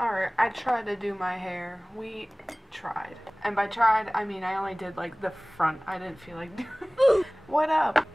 Alright, I tried to do my hair. We tried. And by tried, I mean I only did like the front. I didn't feel like doing What up?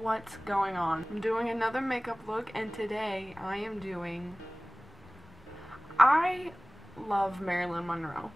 What's going on? I'm doing another makeup look and today I am doing I love Marilyn Monroe.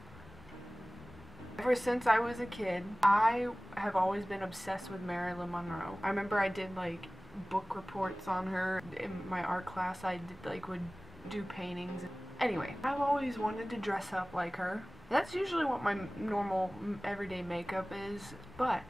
Ever since I was a kid, I have always been obsessed with Marilyn Monroe. I remember I did like book reports on her in my art class. I did, like would do paintings. Anyway, I've always wanted to dress up like her. That's usually what my normal everyday makeup is, but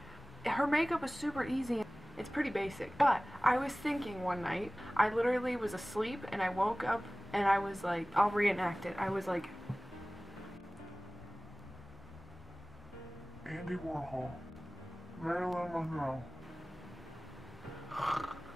her makeup is super easy. It's pretty basic. But I was thinking one night, I literally was asleep and I woke up and I was like, I'll reenact it. I was like, Andy Warhol, Marilyn Monroe.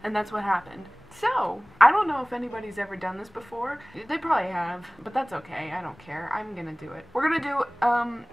And that's what happened. So, I don't know if anybody's ever done this before. They probably have, but that's okay. I don't care. I'm gonna do it. We're gonna do, um,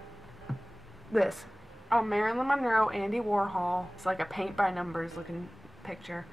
this. Oh, Marilyn Monroe, Andy Warhol. It's like a paint by numbers looking picture.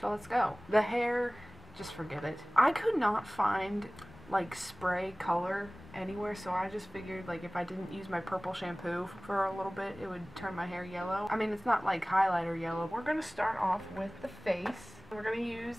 So let's go. The hair, just forget it. I could not find like spray color anywhere so I just figured like if I didn't use my purple shampoo for a little bit it would turn my hair yellow. I mean it's not like highlighter yellow. We're going to start off with the face. We're going to use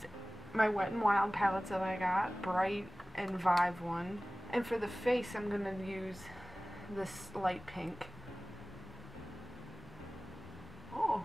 my Wet n Wild palettes that I got, Bright and Vive one. And for the face I'm going to use this light pink. Oh.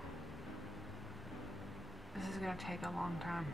This is going to take a long time.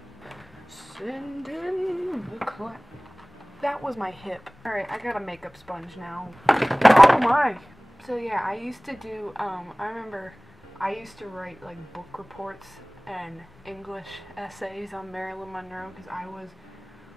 Send in the clap that was my hip. Alright, I got a makeup sponge now. Oh my! So yeah, I used to do, um, I remember I used to write like book reports and English essays on Marilyn Monroe because I was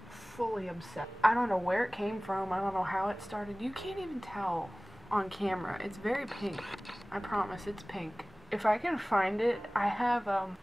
fully obsessed. I don't know where it came from, I don't know how it started. You can't even tell on camera. It's very pink. I promise, it's pink. If I can find it, I have, um,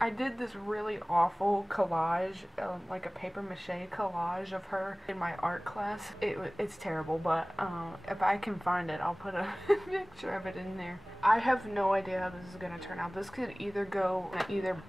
I did this really awful collage, um, like a paper mache collage of her in my art class. It It's terrible, but uh, if I can find it, I'll put a picture of it in there. I have no idea how this is going to turn out. This could either go, either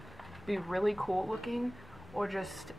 be really cool looking or just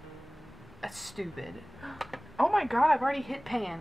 a stupid. Oh my god, I've already hit pan.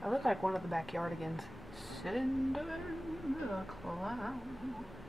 I look like one of the backyardigans. Cinderella clown.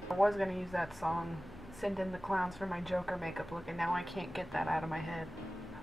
I was going to use that song send in the clowns for my Joker makeup look, and now I can't get that out of my head.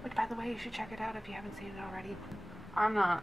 Which, by the way, you should check it out if you haven't seen it already. I'm not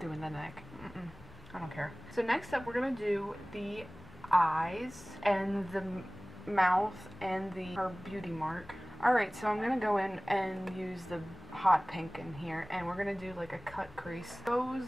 doing the neck. Mm -mm. I don't care. So next up, we're going to do the eyes and the mouth and the her beauty mark. Alright, so I'm going to go in and use the hot pink in here, and we're going to do like a cut crease. Goes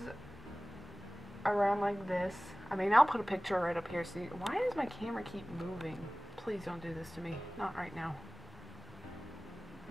around like this. I mean, I'll put a picture right up here. See, why does my camera keep moving? Please don't do this to me. Not right now.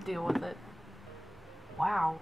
Deal with it. Wow.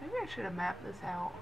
Maybe I should have mapped this out.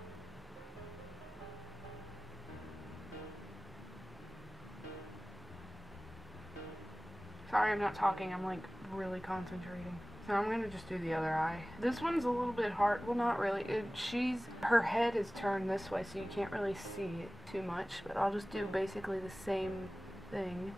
Sorry I'm not talking, I'm like really concentrating. So I'm to just do the other eye. This one's a little bit hard. Well, not really. It, she's, her head is turned this way, so you can't really see it too much. But I'll just do basically the same thing.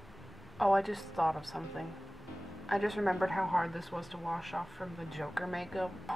Oh, I just thought of something. I just remembered how hard this was to wash off from the Joker makeup.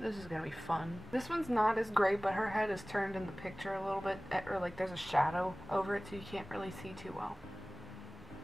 This is gonna be fun. This one's not as great, but her head is turned in the picture a little bit, eh, or like there's a shadow over it, so you can't really see too well.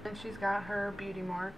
And she's got her beauty mark.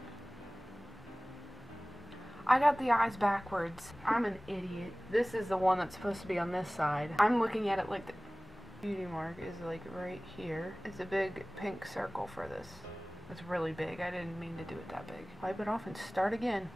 I got the eyes backwards. I'm an idiot. This is the one that's supposed to be on this side. I'm looking at it like the beauty mark is like right here. It's a big pink circle for this. It's really big. I didn't mean to do it that big. Wipe it off and start again.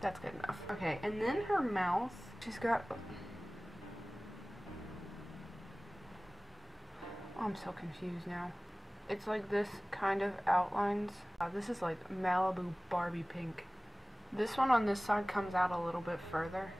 That's good enough. Okay, and then her mouth, she's got... Oh, I'm so confused now. It's like this kind of outlines. Uh, this is like Malibu Barbie pink. This one on this side comes out a little bit further.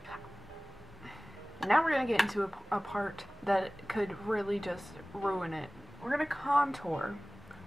Now we're going to get into a, a part that could really just ruin it. We're going to contour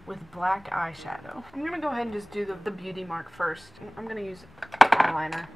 with black eyeshadow. I'm going to go ahead and just do the, the beauty mark first. I'm going to use eyeliner.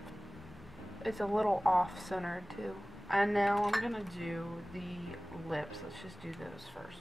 It's a little off-center, too. And now I'm going to do the lips. Let's just do those first.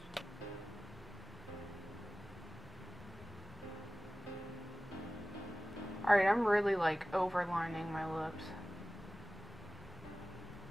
Alright, I'm really like overlining my lips.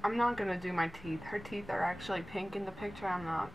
I'm not gonna do my teeth. Her teeth are actually pink in the picture, I'm not.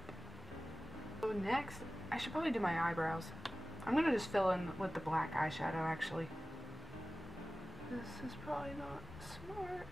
So next, I should probably do my eyebrows. I'm gonna just fill in with the black eyeshadow actually. This is probably not smart.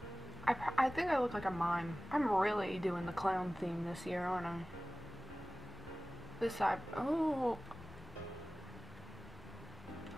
I, I think I look like a mime. I'm really doing the clown theme this year, aren't I? This side. Oh.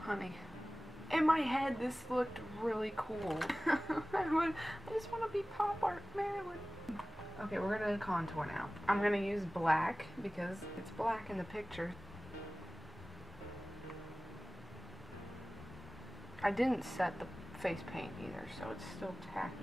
Honey. In my head, this looked really cool. I, would, I just want to be pop art Marilyn. Okay, we're going to contour now. I'm going to use black because it's black in the picture. I didn't set the face paint either, so it's still tacky.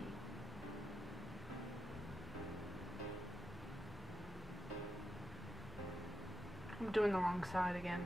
I'm doing the wrong side again.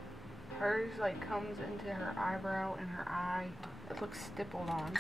Hers like comes into her eyebrow and her eye. It looks stippled on.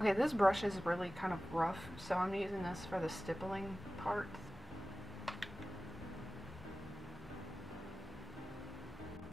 Okay, this brush is really kind of rough, so I'm using this for the stippling part.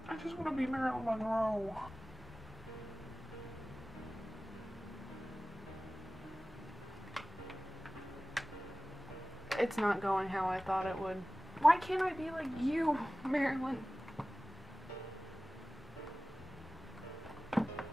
I just want to be Marilyn Monroe. It's not going how I thought it would. Why can't I be like you, Marilyn?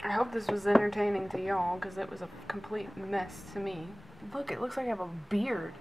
I hope this was entertaining to y'all, because it was a complete mess to me. Look, it looks like I have a beard.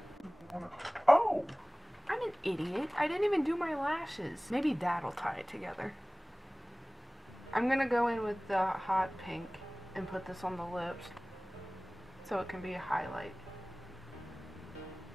Oh! I'm an idiot. I didn't even do my lashes. Maybe that'll tie it together. I'm gonna go in with the hot pink and put this on the lips so it can be a highlight.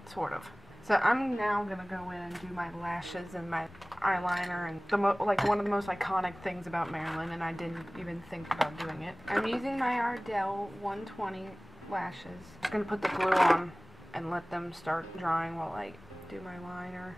Sort of. So I'm now gonna go in and do my lashes and my eyeliner and the like one of the most iconic things about Marilyn and I didn't even think about doing it. I'm using my Ardell 120 lashes. I'm gonna put the glue on and let them start drying while I do my liner.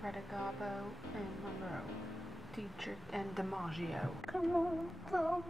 Greta Garbo and Monroe. Dietrich and DiMaggio. Come on.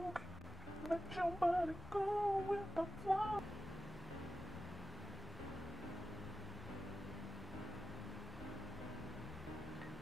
Let your body go with the flow.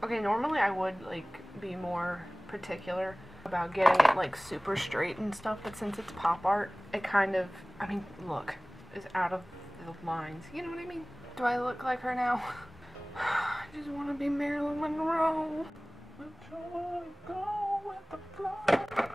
Okay, normally I would like be more particular about getting it like super straight and stuff, but since it's pop art, it kind of, I mean, look, is out of the lines. You know what I mean? Do I look like her now? I just want to be Marilyn Monroe.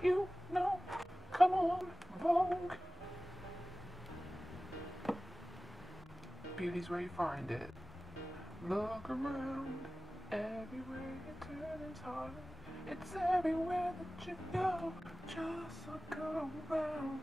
You know. Come on, Vogue. Beauty's where you find it. Look around. Everywhere you turn it's hard. It's everywhere that you go. Just look around.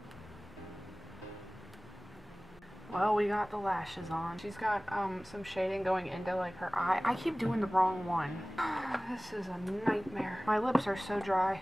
Well, we got the lashes on. She's got um some shading going into like her eye. I keep doing the wrong one. this is a nightmare. My lips are so dry.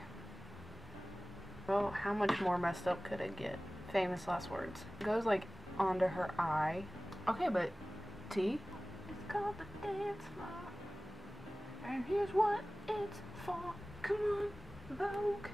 Well, how much more messed up could it get? Famous last words. It goes like onto her eye. Okay, but T? It's called the dance floor. And here's what it's for. Come on, Vogue.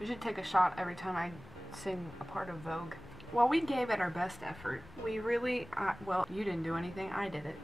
We should take a shot every time I sing a part of Vogue. Well, we gave it our best effort. We really, uh, well, you didn't do anything. I did it.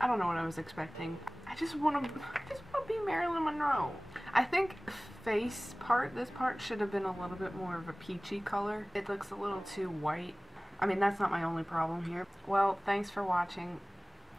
I don't know what I was expecting. I just want to, I just want to be Marilyn Monroe. I think face part, this part should have been a little bit more of a peachy color. It looks a little too white. I mean, that's not my only problem here. Well, thanks for watching.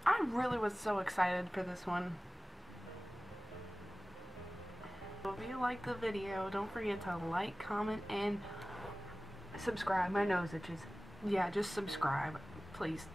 I really was so excited for this one. If you liked the video, don't forget to like, comment, and subscribe. My nose itches. Yeah, just subscribe, please.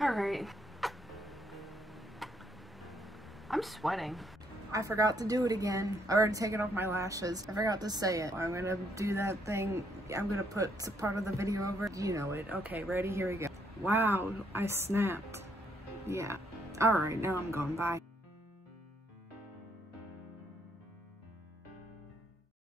Alright. I'm sweating. I forgot to do it again. I already taken off my lashes. I forgot to say it. I'm gonna do that thing. I'm gonna put part of the video over. You know it. Okay, ready? Here we go. Wow, I snapped. Yeah. Alright, now I'm going. Bye.